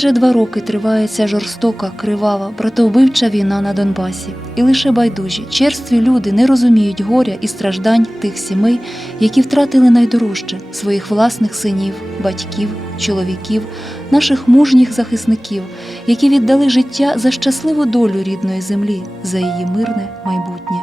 Майже два роки триває ця жорстока, кривава, братовбивча війна на Донбасі. І лише байдужі, черстві люди не розуміють горя і страждань тих сімей, які втратили найдорожче своїх власних синів, батьків, чоловіків, наших мужніх захисників, які віддали життя за щасливу долю рідної землі, за її мирне майбутнє.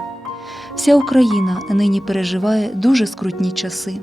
Вся Україна нині переживає дуже скрутні часи.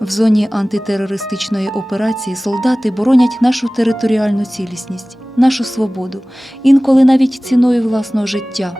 В зоні антитерористичної операції солдати боронять нашу територіальну цілісність, нашу свободу, інколи навіть ціною власного життя.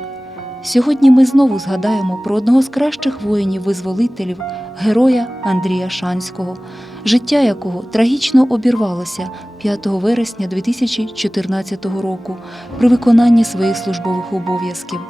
Сьогодні ми знову згадаємо про одного з кращих воїнів-визволителів, героя Андрія Шанського, життя якого трагічно обірвалося 5 вересня 2014 року при виконанні своїх службових обов'язків.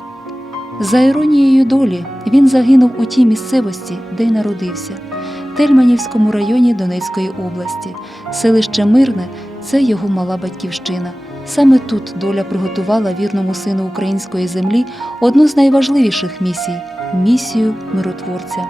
За іронією долі, він загинув у тій місцевості, де й народився. Тельманівському районі Донецької області. Селище Мирне це його мала батьківщина. Саме тут доля приготувала вірному сину української землі одну з найважливіших місій місію миротворця.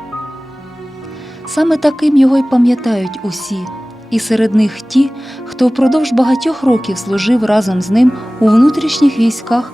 Саме таким його й пам'ятають усі, і серед них ті, хто впродовж багатьох років служив разом з ним у внутрішніх військах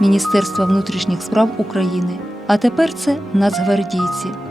Міністерства внутрішніх справ України. А тепер це нацгвардійці.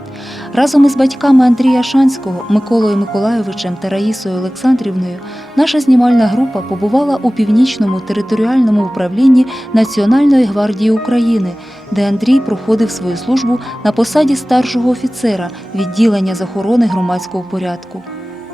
Разом із батьками Андрія Шанського, Миколою Миколайовичем та Раїсою Олександрівною наша знімальна група побувала у північному територіальному управлінні Національної гвардії України, де Андрій проходив свою службу на посаді старшого офіцера відділення з охорони громадського порядку.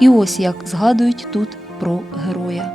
І ось як згадують тут про героя.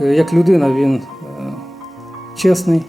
Як людина він е, чесний,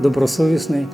добросовісний,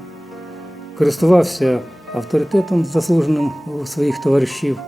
користувався авторитетом заслуженим у своїх товаришів.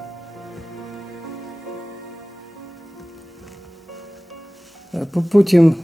Потім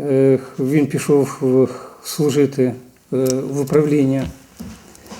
е, він пішов служити е, в управління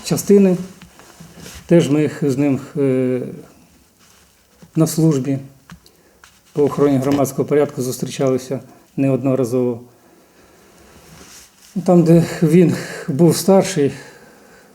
частини. Теж ми з ним е, на службі по охороні громадського порядку зустрічалися неодноразово. Там, де він був старший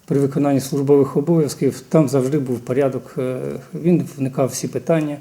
при виконанні службових обов'язків, там завжди був порядок. Е, Він вникав в всі питання,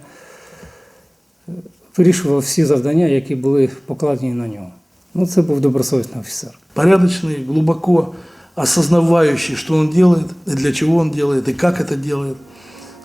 е, вирішував всі завдання, які були покладені на нього. Ну, це був добросовісний офіцер. порядочный, глубоко осознавающий, что он делает, и для чего он делает, и как это делает.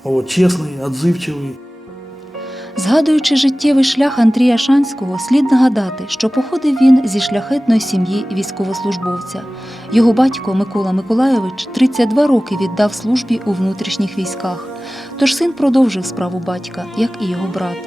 Вот, честный, отзывчивый. Згадуючи життєвий шлях Андрія Шанського, слід нагадати, що походив він зі шляхетної сім'ї військовослужбовця. Його батько Микола Миколайович 32 роки віддав службі у внутрішніх військах. Тож син продовжив справу батька, як і його брат.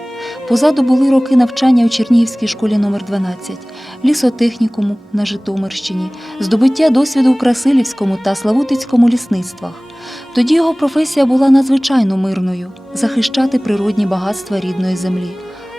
Позаду були роки навчання у Чернігівській школі номер 12 лісотехнікуму на Житомирщині, здобуття досвіду в Красилівському та Славутицькому лісництвах. Тоді його професія була надзвичайно мирною захищати природні багатства рідної землі.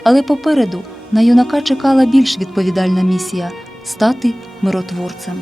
Але попереду на юнака чекала більш відповідальна місія стати миротворцем.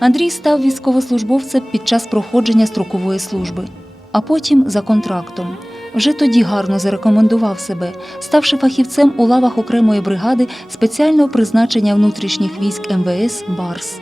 Андрій став військовослужбовцем під час проходження строкової служби, а потім за контрактом. Вже тоді гарно зарекомендував себе, ставши фахівцем у лавах окремої бригади спеціального призначення внутрішніх військ МВС Барс.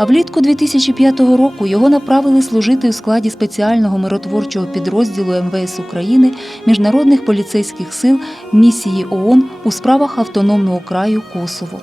А влітку 2005 року його направили служити у складі спеціального миротворчого підрозділу МВС України міжнародних поліцейських сил місії ООН у справах автономного краю Косово.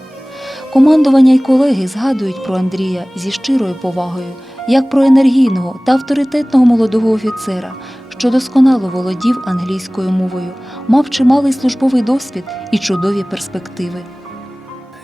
Командування й колеги згадують про Андрія зі щирою повагою, як про енергійного та авторитетного молодого офіцера, що досконало володів англійською мовою, мав чималий службовий досвід і чудові перспективи.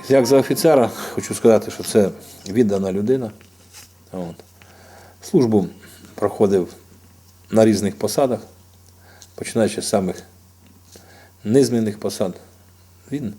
Як за офіцера, хочу сказати, що це віддана людина. От. Службу проходив на різних посадах, починаючи з самих низменних посад. Він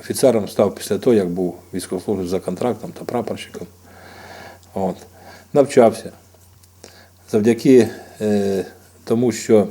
офіцером став після того, як був військовослужбовцем за контрактом та прапорщиком. От. Навчався. Завдяки е, тому, що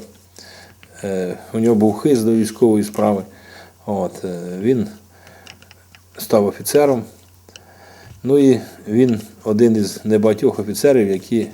е, у нього був хист до військової справи, от, е, він став офіцером. Ну і він один із небагатьох офіцерів, які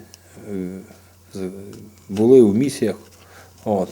е, були у місіях. От.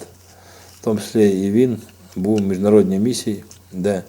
В тому числі і він був в міжнародній місії, де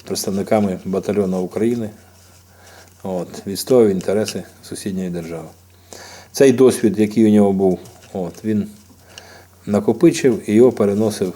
з представниками батальйону України от, відстоював інтереси сусідньої держави. Цей досвід, який у нього був, от, він накопичив і його переносив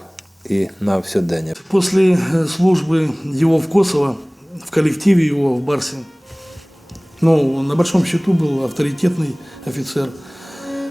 і на всьодення. После э, службы его в Косово, в коллективе его в Барсе, ну, на большом счету был авторитетный офицер. Э,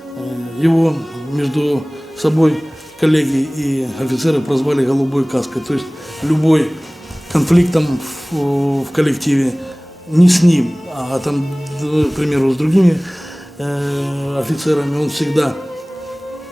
Его между собой коллеги и офицеры прозвали «голубой каской». То есть любой конфликт там в, в коллективе не с ним, а там, к примеру, с другими э, офицерами, он всегда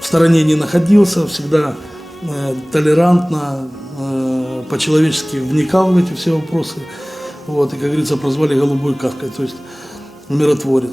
в стороне не находился, всегда э, толерантно, э, по-человечески вникал в эти все вопросы. Вот, и, как говорится, прозвали голубой каской, то есть миротворец.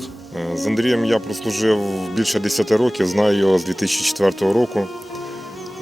Е, З Андрієм я прослужив більше 10 років, знаю його з 2004 року.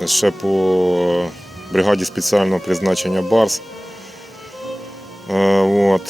Ще по бригаді спеціального призначення Барс. Е, От.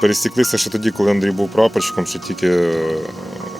Пересіклися ще тоді, коли Андрій був прапорщиком, ще тільки е,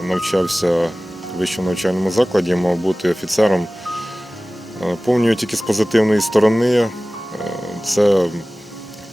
навчався в вищому навчальному закладі, мав бути офіцером. Е, Помню тільки з позитивної сторони. Е, Це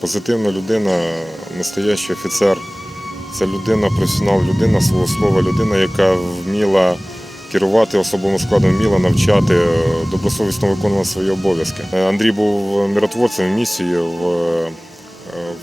позитивна людина, настоящий офіцер. Це людина, професіонал, людина свого слова, людина, яка вміла керувати особовим складом, вміла навчати, е, добросовісно виконувала свої обов'язки. Е, Андрій був миротворцем в місії в, е,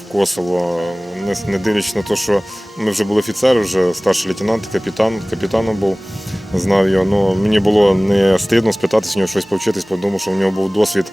в Косово. Не, не дивлячись на те, що ми вже були офіцери, вже старший лейтенант, капітан, капітаном був, знав його. Ну, мені було не стидно спитатися в нього щось повчитись, тому що в нього був досвід,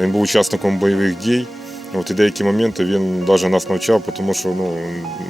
він був учасником бойових дій. От і деякі моменти він навіть нас навчав, тому що ну,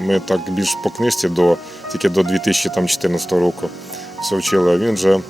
ми так більш по книжці до, тільки до 2014 року все вчили. А він же,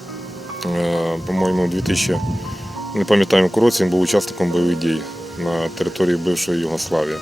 е, по-моєму, у 2000, не пам'ятаю, яку році він був учасником бойових дій на території бившої Югославії.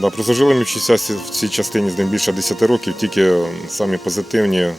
Да, прослужили ми в цій частині з ним більше 10 років, тільки самі позитивні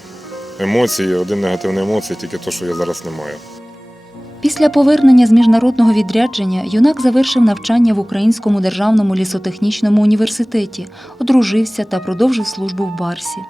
емоції, один негативний емоцій, тільки те, що я зараз не маю. Після повернення з міжнародного відрядження юнак завершив навчання в Українському державному лісотехнічному університеті, одружився та продовжив службу в Барсі.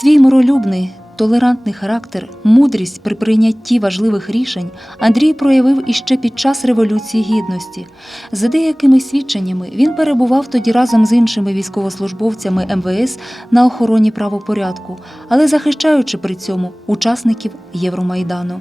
Свій миролюбний, толерантний характер, мудрість при прийнятті важливих рішень Андрій проявив іще під час Революції Гідності. За деякими свідченнями він перебував тоді разом з іншими військовослужбовцями МВС на охороні правопорядку, але захищаючи при цьому учасників Євромайдану.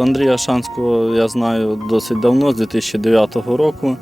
Андрія Шанського я знаю досить давно, з 2009 року.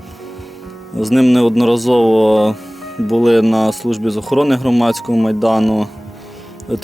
З ним неодноразово були на службі з охорони громадського майдану,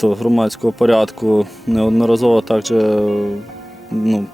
громадського порядку. Неодноразово також ну,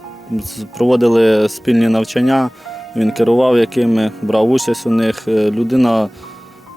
проводили спільні навчання. Він керував якими, брав участь у них. Е, Людина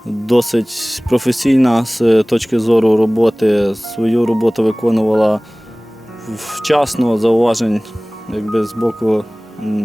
досить професійна з точки зору роботи, свою роботу виконувала вчасно, зауважень якби з боку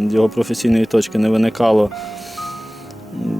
його професійної точки не виникало.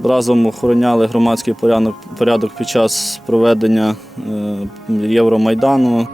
Разом охороняли громадський порядок, під час проведення е, Євромайдану.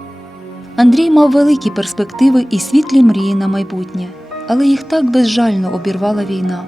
Андрій мав великі перспективи і світлі мрії на майбутнє, але їх так безжально обірвала війна.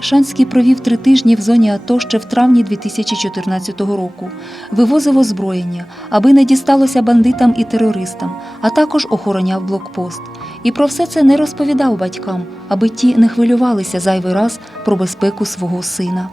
Шанський провів три тижні в зоні АТО ще в травні 2014 року, вивозив озброєння, аби не дісталося бандитам і терористам, а також охороняв блокпост. І про все це не розповідав батькам, аби ті не хвилювалися зайвий раз про безпеку свого сина.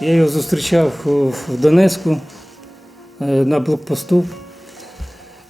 Я його зустрічав в Донецьку е, на блокпосту,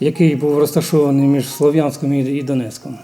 який був розташований між Слов'янськом і і Донецьком.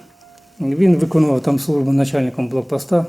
Він виконував там службу начальником блокпоста.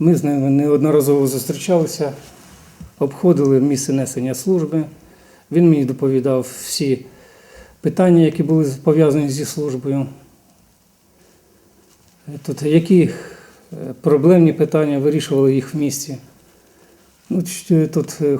Ми з ним неодноразово зустрічалися, обходили місце несення служби. Він мені доповідав всі питання, які були пов'язані зі службою. Тут які е, проблемні питання вирішували їх в місті. Ну, тут е,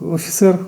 офіцер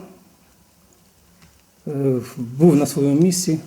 е, був на своєму місці,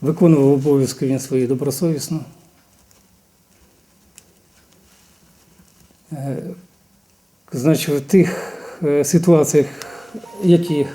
виконував обов'язки він свої добросовісно. Значить, в тих е, ситуаціях, які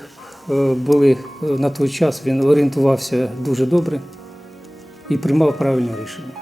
е, були е, на той час, він орієнтувався дуже добре і приймав правильне рішення.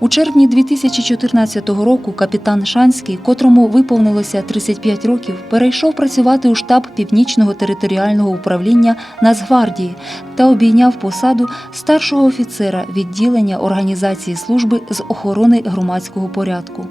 У червні 2014 року капітан Шанський, котрому виповнилося 35 років, перейшов працювати у штаб Північного територіального управління Нацгвардії та обійняв посаду старшого офіцера відділення організації служби з охорони громадського порядку.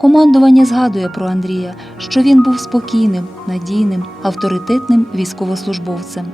Командування згадує про Андрія, що він був спокійним, надійним, авторитетним військовослужбовцем.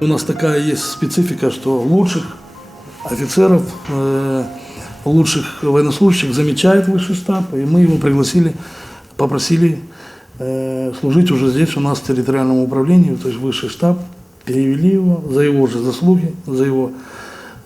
У нас такая есть специфика, что лучших офицеров, э, лучших военнослужащих замечает высший штаб, и мы его пригласили, попросили э, служить уже здесь у нас в территориальном управлении, то есть высший штаб, перевели его за его же заслуги, за его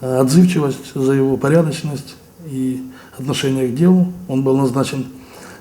э, отзывчивость, за его порядочность и отношение к делу. Он был назначен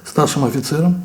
старшим офицером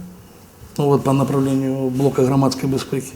ну, вот, по направлению блока громадской безпеки.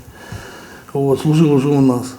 Вот, служил уже у нас.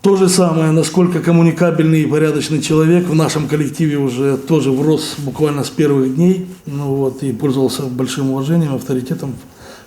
То же самое, насколько коммуникабельный и порядочный человек в нашем коллективе уже тоже врос буквально с первых дней, ну вот, и пользовался большим уважением, авторитетом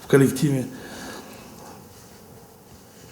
в коллективе.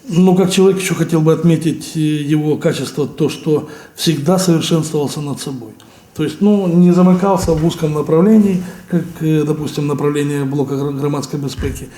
Ну, как человек еще хотел бы отметить э, его качество, то, что всегда совершенствовался над собой. То есть, ну, не замыкался в узком направлении, как, э, допустим, направление блока гр- громадской безпеки,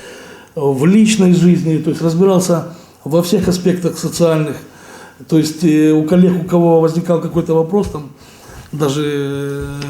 в личной жизни, то есть разбирался во всех аспектах социальных. То есть э, у коллег, у кого возникал какой-то вопрос, там, даже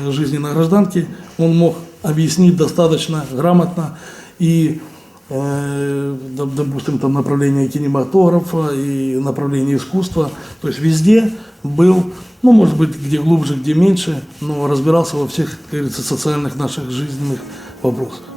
э, жизни на гражданке, он мог объяснить достаточно грамотно и э, доп- допустим, там направление кинематографа и направление искусства. То есть везде был, ну, может быть, где глубже, где меньше, но разбирался во всех, как говорится, социальных наших жизненных вопросах.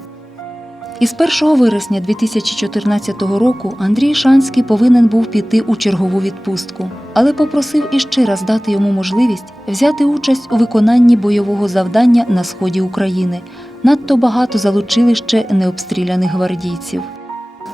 Із 1 вересня 2014 року Андрій Шанський повинен був піти у чергову відпустку, але попросив іще раз дати йому можливість взяти участь у виконанні бойового завдання на сході України. Надто багато залучили ще необстріляних гвардійців.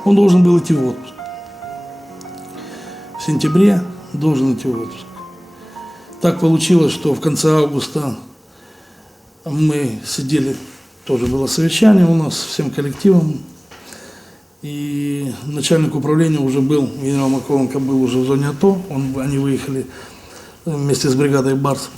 Он должен был идти в отпуск. В сентябре должен идти в отпуск. Так получилось, что в конце августа мы сидели, тоже было совещание у нас всем коллективом, и начальник управления уже был, генерал Маковенко был уже в зоне АТО, он, они выехали вместе с бригадой Барс.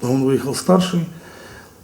Он выехал старший.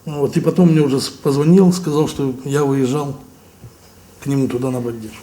Вот, и потом мне уже позвонил, сказал, что я выезжал к нему туда на поддержку.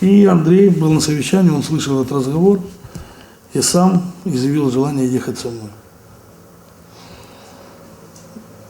И Андрей был на совещании, он слышал этот разговор и сам изъявил желание ехать со мной.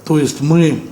То есть мы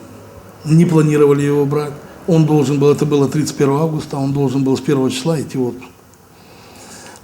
не планировали его брать. Он должен был, это было 31 августа, он должен был с 1 числа идти в отпуск.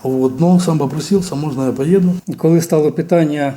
Вот, но он сам попросился, можно я поеду. Коли стало питання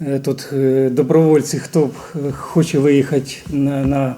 е, тут е, добровольці, хто б, е, хоче виїхати на, на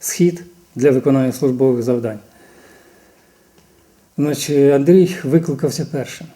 схід для виконання службових завдань, значить Андрій викликався першим.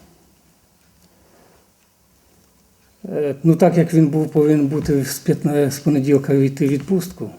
Ну, так як він був повинен бути з, 15, з понеділка йти в відпустку,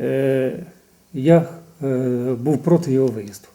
е, я е, був проти його виїзду.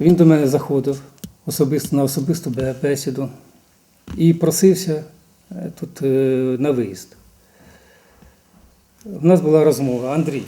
Він до мене заходив особисто на особисту бе- бесіду і просився е, тут е, на виїзд. У нас була розмова: Андрій,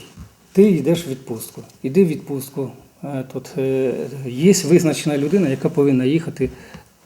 ти йдеш в відпустку. Іди в відпустку. Е, Тут е, є визначена людина, яка повинна їхати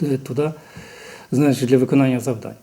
е, туди, значить, для виконання завдань.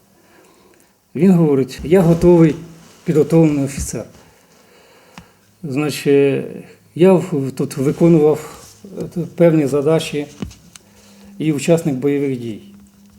Він говорить: я готовий підготовлений офіцер. Значить, я тут виконував е, певні задачі і учасник бойових дій.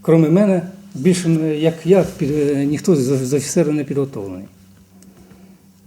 Крім мене, більше як я, е, ніхто з офіцерів не підготовлений.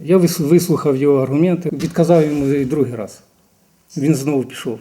Я вислухав його аргументи, відказав йому і другий раз. Він знову пішов.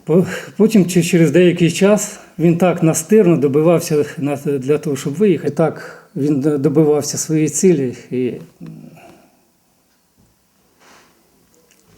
По- Потім через деякий час він так настирно добивався для того, щоб виїхати. Так він добивався своєї цілі і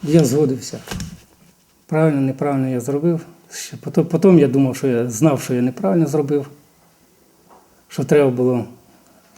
я згодився. Правильно, неправильно я зробив. Потім я думав, що я знав, що я неправильно зробив, що треба було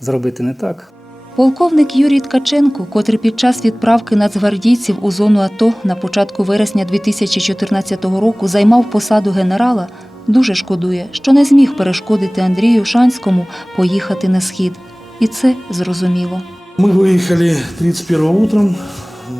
зробити не так. Полковник Юрій Ткаченко, котрий під час відправки нацгвардійців у зону АТО на початку вересня 2014 року займав посаду генерала, дуже шкодує, що не зміг перешкодити Андрію Шанському поїхати на схід. І це зрозуміло. Мы выехали 31 утром э,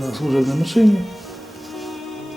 на служебной машине.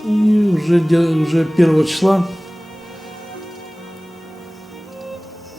И уже, де- уже 1 числа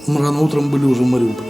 мы рано утром были уже в Мариуполе.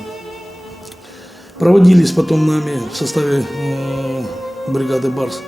Проводились потом нами в составе э, бригады «Барс».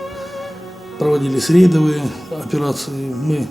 Проводились рейдовые операции. Мы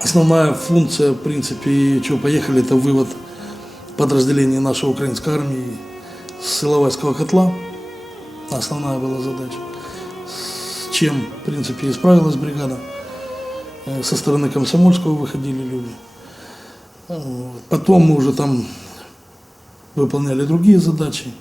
Основная функция, в принципе, чего поехали, это вывод подразделений нашей украинской армии с Иловайского котла. Основная была задача. С чем, в принципе, и справилась бригада. Э, Со стороны Комсомольского выходили люди. Э, Потом мы уже там выполняли другие задачи.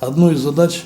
Одной из задач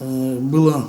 э, было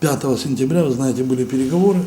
5 сентября, вы знаете, были переговоры.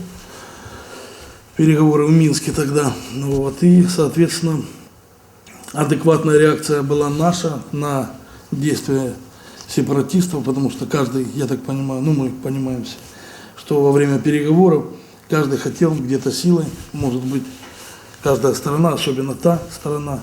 Переговоры в Минске тогда. Ну Вот, и, соответственно, адекватная реакция была наша на действия сепаратистов, потому что каждый, я так понимаю, ну мы понимаем что во время переговоров каждый хотел где-то силой, может быть, каждая сторона, особенно та сторона,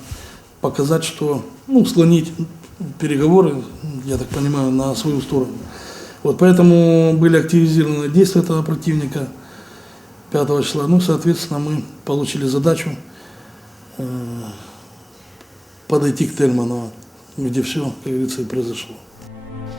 показать, что, ну, склонить переговоры, я так понимаю, на свою сторону. Вот поэтому были активизированы действия этого противника 5 числа. Ну, соответственно, мы получили задачу э, подойти к Тельманово, где все, как говорится, и произошло.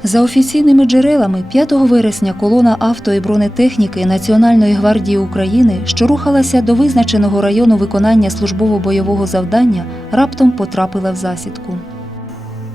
За офіційними джерелами, 5 вересня колона авто і бронетехніки Національної гвардії України, що рухалася до визначеного району виконання службово-бойового завдання, раптом потрапила в засідку.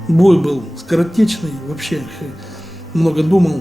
Бой был скоротечный, вообще э, много думал.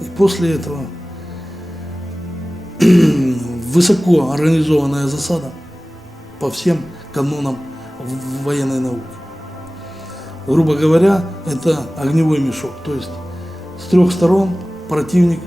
И после этого высоко организованная засада по всем канонам в- военной науки. Грубо говоря, это огневой мешок. То есть с трех сторон противник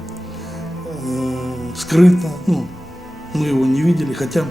э, скрыто, ну, мы его не видели, хотя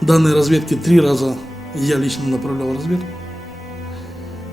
данной разведки три раза я лично направлял разведку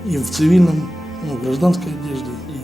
и в цивильном, ну, в гражданской одежде, и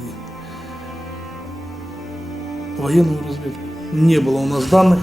военную разведку. Не было у нас данных.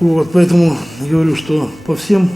Вот, поэтому говорю, что по всем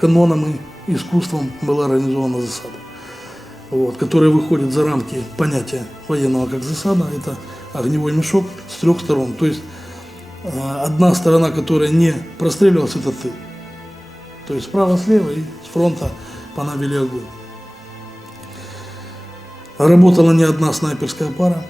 канонам и искусствам была организована засада, вот, которая выходит за рамки понятия военного как засада. Это огневой мешок с трех сторон. То есть э, одна сторона, которая не простреливалась, это тыл. То есть справа, слева и с фронта по нам вели огонь. Работала не одна снайперская пара,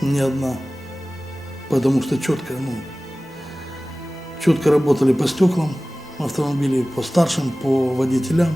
не одна, потому что четко, ну, четко работали по стеклам автомобилей, по старшим, по водителям.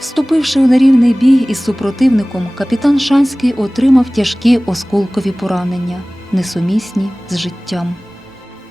Вступивши у нерівний бій із супротивником, капітан Шанський отримав тяжкі осколкові поранення, несумісні з життям.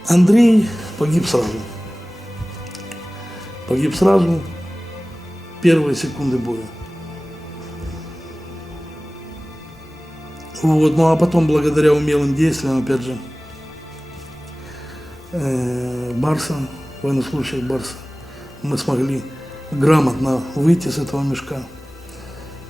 Андрей погиб сразу. Погиб сразу, первые секунды боя. Вот, ну а потом, благодаря умелым действиям, опять же, э, Барса, военнослужащих Барса, мы смогли грамотно выйти с этого мешка.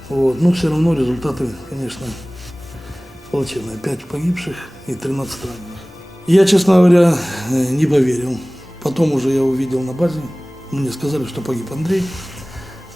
Вот, но все равно результаты, конечно, плачевные. 5 погибших и 13 раненых. Я, честно говоря, не поверил. Потом уже я увидел на базе, мне сказали, что погиб Андрей.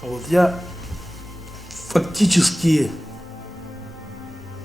Вот, я фактически,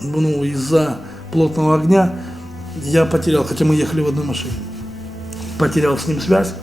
ну, из-за плотного огня я потерял, хотя мы ехали в одной машине, потерял с ним связь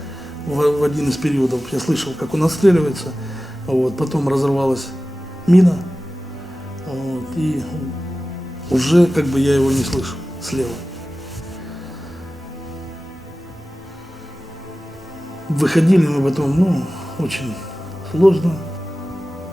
в, в один из периодов. Я слышал, как он отстреливается. Вот, потом разорвалась мина. Вот, и уже как бы я его не слышал слева. Выходили мы потом, ну, очень сложно.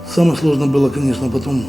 Самое сложное было, конечно, потом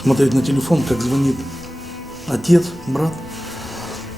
смотреть на телефон, как звонит отец, брат,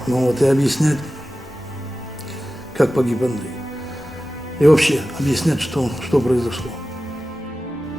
ну, вот, и объяснять, как погиб Андрей. И вообще объяснять, что, что произошло.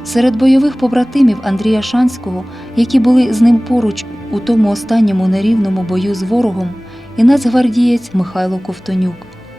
Серед бойових побратимів Андрія Шанського, які були з ним поруч у тому останньому нерівному бою з ворогом, і нацгвардієць Михайло Ковтонюк.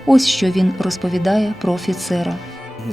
Ось що він розповідає про офіцера.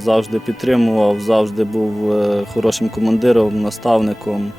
Завжди підтримував, завжди був е, хорошим командиром, наставником.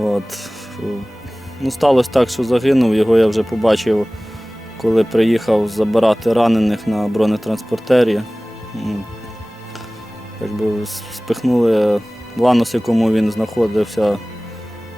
От. Ну, сталося так, що загинув. Його я вже побачив, коли приїхав забирати ранених на бронетранспортері. Ну, Якби спихнули ланос, якому він знаходився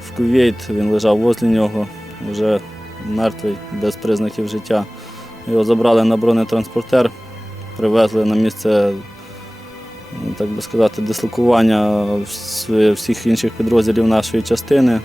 в Кувейт, він лежав возле нього, вже мертвий, без признаків життя. Його забрали на бронетранспортер, привезли на місце, ну, так би сказати, дислокування всіх інших підрозділів нашої частини.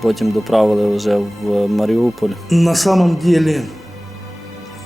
Потім доправили вже в Маріуполь. На самом деле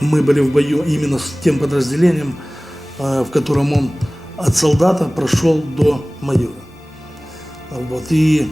мы были в бою именно с тем подразделением, э, в котором он от солдата прошел до майора. Вот. И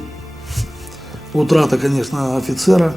утрата, конечно, офицера,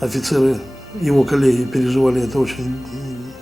офицеры, его коллеги переживали это очень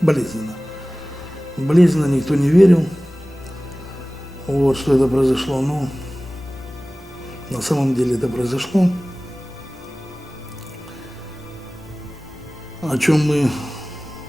болезненно. Болезненно, никто не верил, вот, что это произошло. Но на самом деле это произошло. О чем мы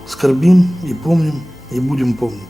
скорбим и помним, и будем помнить.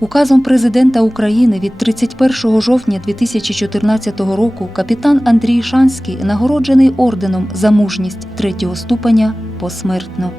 Указом президента України від 31 жовтня 2014 року капітан Андрій Шанський нагороджений орденом за мужність третього ступеня посмертно.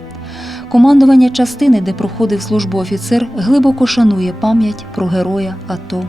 Командування частини, де проходив службу офіцер, глибоко шанує пам'ять про героя АТО.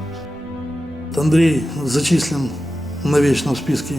Андрей зачислен навечно в списке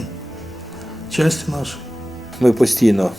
части нашей. Ми постійно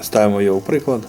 ставимо його в приклад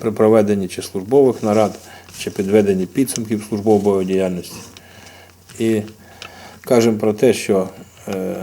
при проведенні чи службових нарад, чи підведенні підсумків службової діяльності. І кажемо про те, що е,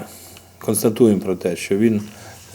констатуємо про те, що він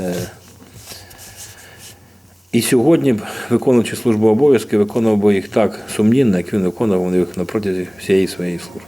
е, і сьогодні, виконуючи службу обов'язки, виконував би їх так сумнівно, як він виконував їх на протязі всієї своєї служби.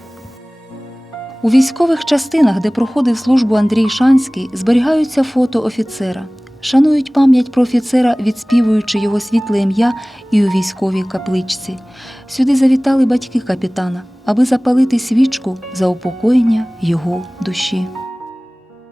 У військових частинах, де проходив службу Андрій Шанський, зберігаються фото офіцера. Шанують пам'ять про офіцера, відспівуючи його світле ім'я і у військовій капличці. Сюди завітали батьки капітана, аби запалити свічку за упокоєння його душі.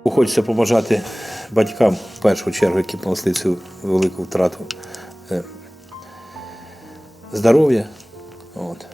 Хочеться побажати батькам в першу чергу, які понесли цю велику втрату е, здоров'я, от,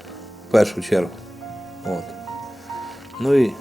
в першу чергу. От. Ну і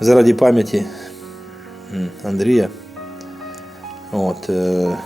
заради пам'яті Андрія от, е,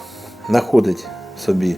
знаходить собі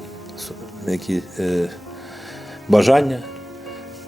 які е, бажання.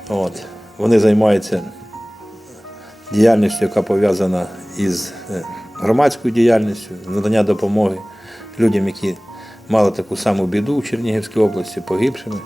От. Вони займаються діяльністю, яка пов'язана із е, громадською діяльністю, надання допомоги людям, які мали таку саму біду в Чернігівській області, погибшими,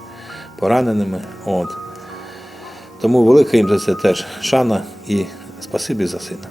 пораненими. От. Тому велика їм за це теж шана і спасибі за сина.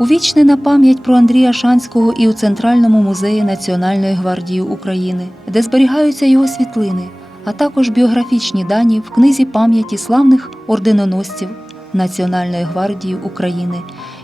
Увічнена пам'ять про Андрія Шанського і у Центральному музеї Національної гвардії України, де зберігаються його світлини, а також біографічні дані в книзі пам'яті славних орденоносців Національної гвардії України,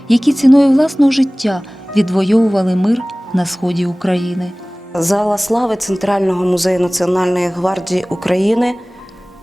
які ціною власного життя відвоювали мир на сході України. Зала слави Центрального музею Національної гвардії України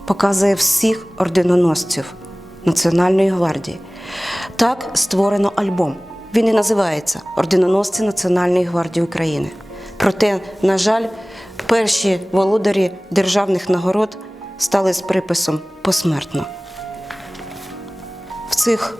показує всіх орденоносців Національної гвардії. Так створено альбом. Він і називається Орденоносці Національної гвардії України. Проте, на жаль, перші володарі державних нагород стали з приписом посмертно. В цих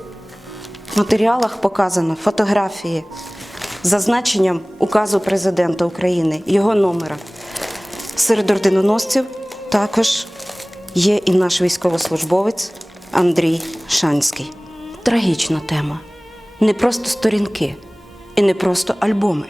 матеріалах показано фотографії з зазначенням указу президента України, його номера. Серед орденоносців також є і наш військовослужбовець Андрій Шанський. Трагічна тема. Не просто сторінки і не просто альбоми.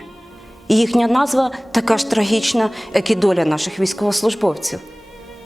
І їхня назва така ж трагічна, як і доля наших військовослужбовців.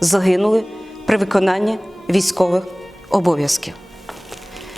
Загинули при виконанні військових обов'язків.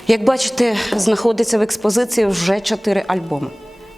Як бачите, знаходиться в експозиції вже чотири альбоми.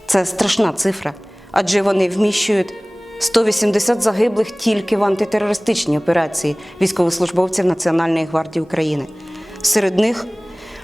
Це страшна цифра, адже вони вміщують 180 загиблих тільки в антитерористичній операції військовослужбовців Національної гвардії України. Серед них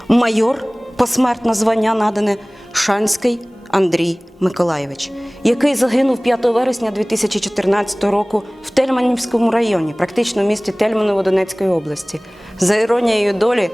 майор посмертно звання надане Шанський Андрій Миколайович, який загинув 5 вересня 2014 року в Тельманівському районі, практично в місті Тельманово Донецької області. За іронією долі,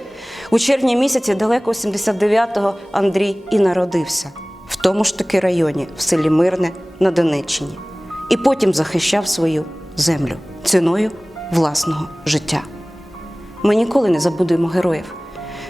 у червні місяці далеко 79-го Андрій і народився в тому ж таки районі, в селі Мирне на Донеччині, і потім захищав свою землю ціною власного життя. Ми ніколи не забудемо героїв.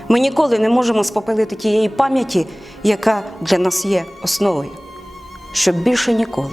Ми ніколи не можемо спопелити тієї пам'яті, яка для нас є основою, щоб більше ніколи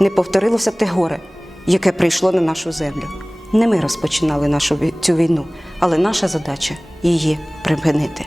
не повторилося те горе, яке прийшло на нашу землю. Не ми розпочинали нашу цю війну, але наша задача її припинити.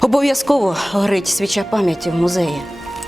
Обов'язково горить свіча пам'яті в музеї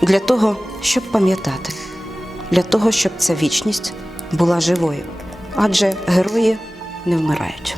для того, щоб пам'ятати, для того, щоб ця вічність була живою. Адже герої не вмирають.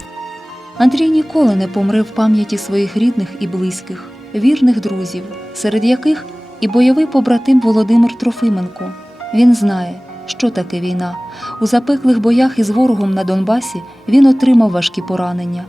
Андрій ніколи не помре в пам'яті своїх рідних і близьких, вірних друзів, серед яких і бойовий побратим Володимир Трофименко. Він знає, що таке війна. У запеклих боях із ворогом на Донбасі він отримав важкі поранення.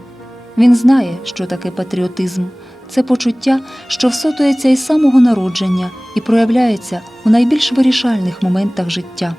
Він знає, що таке патріотизм, це почуття, що всотується із самого народження і проявляється у найбільш вирішальних моментах життя.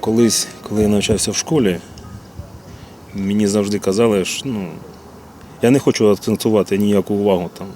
Колись, коли я навчався в школі, мені завжди казали, що ну, я не хочу акцентувати ніяку увагу там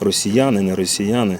росіяни, не росіяни.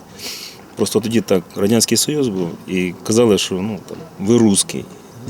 Просто тоді так Радянський Союз був і казали, що ну, там, ви русський.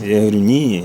Я говорю, ні.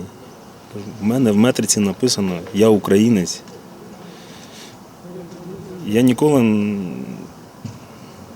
В мене в метриці написано Я українець. Я ніколи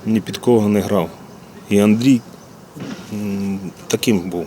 ні під кого не грав. І Андрій таким був.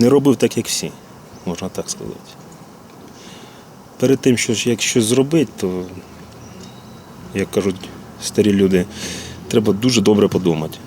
Не робив так, як всі, можна так сказати. Перед тим, що як щось зробити, то, як кажуть старі люди, треба дуже добре подумати.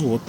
Ну от.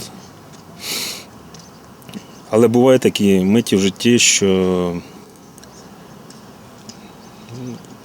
Але бувають такі миті в житті, що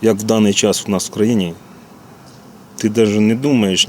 як в даний час у нас в країні, ти навіть не думаєш,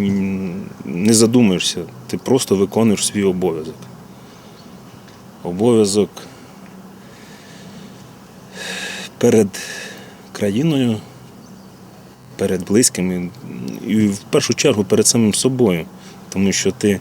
не задумаєшся, ти просто виконуєш свій обов'язок обов'язок перед країною, перед близькими і в першу чергу перед самим собою. Тому що ти,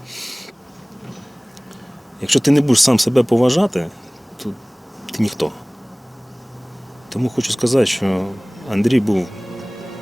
якщо ти не будеш сам себе поважати, то ти ніхто. Тому хочу сказати, що Андрій був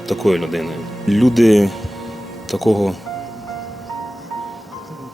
такою людиною. Люди такого,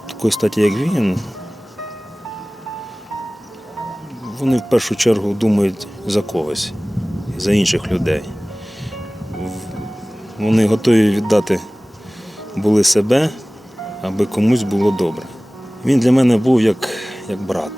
такої статі, як він, вони в першу чергу думають за когось, за інших людей. Вони готові віддати були себе, аби комусь було добре. Він для мене був як, як брат.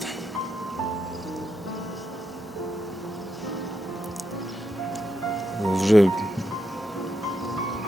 Вже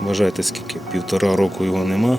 вважайте, скільки півтора року його нема.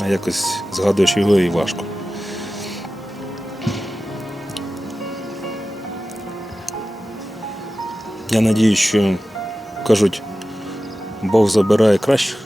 А якось згадуєш його і важко. Я надіюсь, що кажуть, Бог забирає кращих.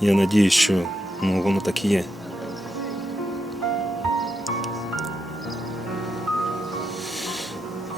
Я надіюсь, що ну, воно так і є.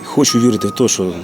Хочу вірити в те, що,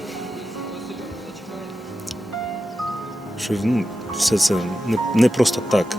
що ну, все це не, не просто так.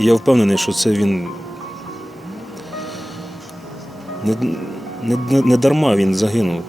Я впевнений, що це він не, не, не, дарма він загинув.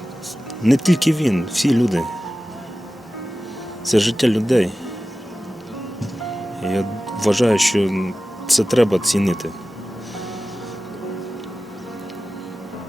Не тільки він, всі люди. Це життя людей. Я вважаю, що це треба цінити.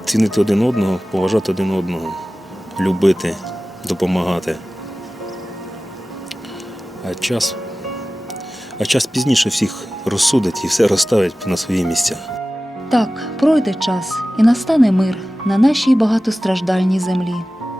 Цінити один одного, поважати один одного, любити, допомагати. А час, а час пізніше всіх розсудить і все розставить на свої місця. Так, пройде час і настане мир на нашій багатостраждальній землі.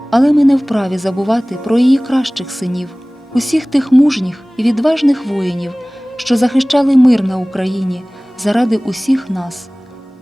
Але ми не вправі забувати про її кращих синів, усіх тих мужніх і відважних воїнів, що захищали мир на Україні заради усіх нас.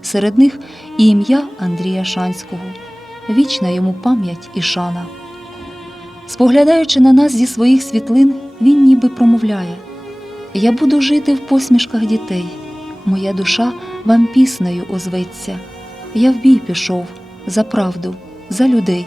Серед них і ім'я Андрія Шанського, вічна йому пам'ять і шана. Споглядаючи на нас зі своїх світлин, він ніби промовляє: Я буду жити в посмішках дітей. Моя душа вам піснею озветься. Я в бій пішов за правду, за людей,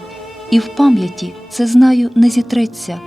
і в пам'яті це знаю не зітреться.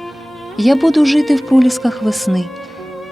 Я буду жити в пролісках весни.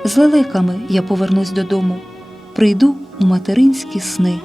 З лелеками я повернусь додому. Прийду у материнські сни.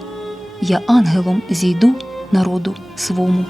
Я ангелом зійду народу свому.